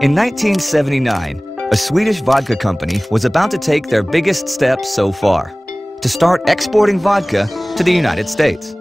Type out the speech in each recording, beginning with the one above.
In 1979, a Swedish vodka company was about to take their biggest step so far to start exporting vodka to the United States.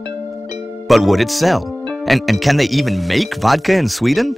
But would it sell? And, and can they even make vodka in Sweden?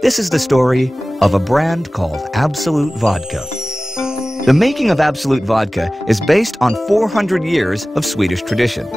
This is the story of a brand called Absolut Vodka. The making of Absolut Vodka is based on 400 years of Swedish tradition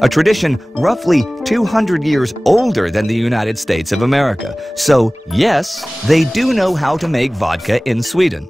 a tradition roughly 200 years older than the United States of America. So, yes, they do know how to make vodka in Sweden.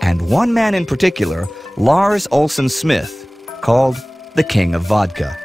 And one man in particular, Lars Olsson Smith, called the King of Vodka.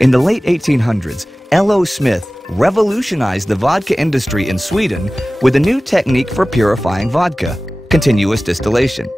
In the late 1800s, L.O. Smith revolutionized the vodka industry in Sweden with a new technique for purifying vodka, continuous distillation.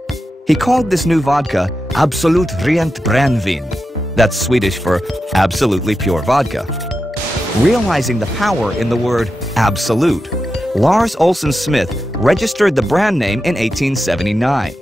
He called this new vodka Absolut Rent Brännvin, that's Swedish for absolutely pure vodka. Realizing the power in the word absolute, Lars Olsson Smith registered the brand name in 1879.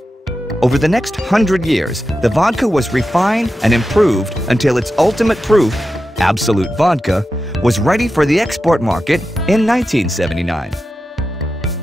Over the next hundred years, the vodka was refined and improved until its ultimate proof, Absolut Vodka, was ready for the export market in 1979.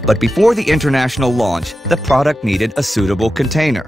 But before the international launch, the product needed a suitable container.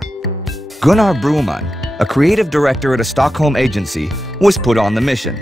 Gunnar Broman, a creative director at a Stockholm agency, was put on the mission.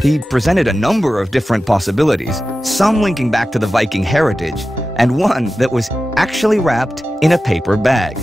He presented a number of different possibilities, some linking back to the Viking heritage, and one that was actually wrapped in a paper bag.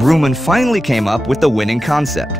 Broman finally came up with the winning concept.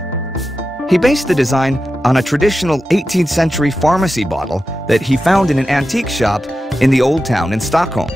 He based the design on a traditional 18th century pharmacy bottle that he found in an antique shop in the Old Town in Stockholm.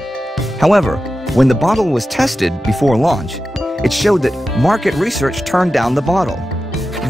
However, when the bottle was tested before launch, it showed that market research turned down the bottle.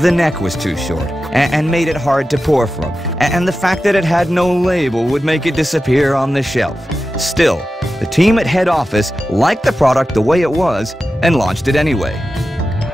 The neck was too short and, made it hard to pour from, and the fact that it had no label would make it disappear on the shelf. Still, the team at head office liked the product the way it was and launched it anyway.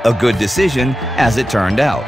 A good decision, as it turned out.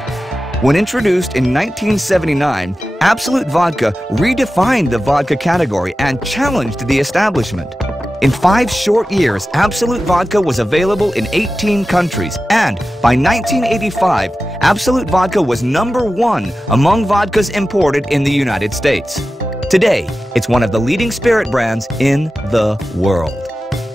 When introduced in 1979, Absolut Vodka redefined the vodka category and challenged the establishment. In five short years, Absolut Vodka was available in 18 countries, and by 1985, Absolut Vodka was number one among vodkas imported in the United States. Today, it's one of the leading spirit brands in the world.